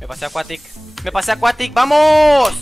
Me pasé Aquatic. Me pasé Aquatic. ¡Vamos!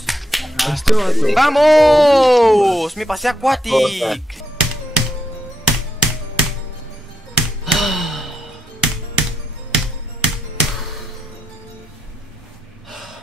Este. ¡Vamos! Me pasé Aquatic.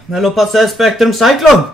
Me lo pasé Spectrum Cyclone.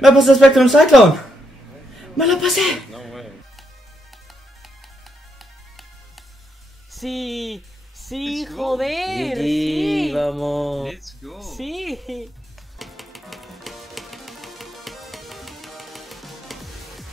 Me pasé Spectrum Cyclone. Me lo pasé. Sí, sí, joder. GG, Sí, vamos. Let's go. sí.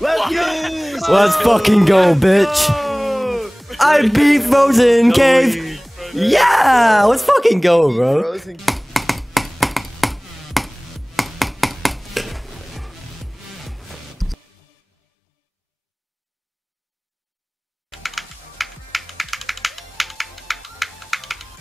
Let's fucking go, bitch. I beat Frozen Cave. Yeah, let's fucking go, bro.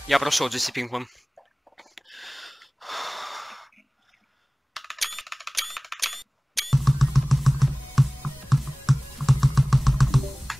Я прошел GC пинг-понг.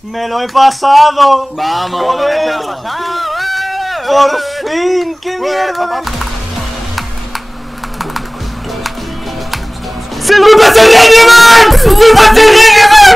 Me lo he pasado. Vamos. Por fin. ¡Qué mierda! ¡Se me pasé Reneman! ¡Me pasé Reneman!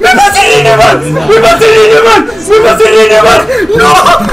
¡Me pasé Reneman! ¡Me pasé Reneman! ¡Me pasé Reneman! ¡No!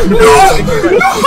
¡No! ¡No!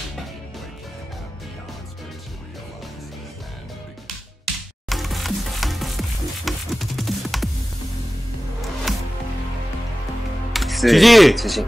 나이스. 지지. 지지.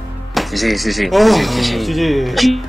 지지 지지 지지 어. 지지. 지지.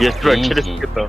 예술할 캐릭터.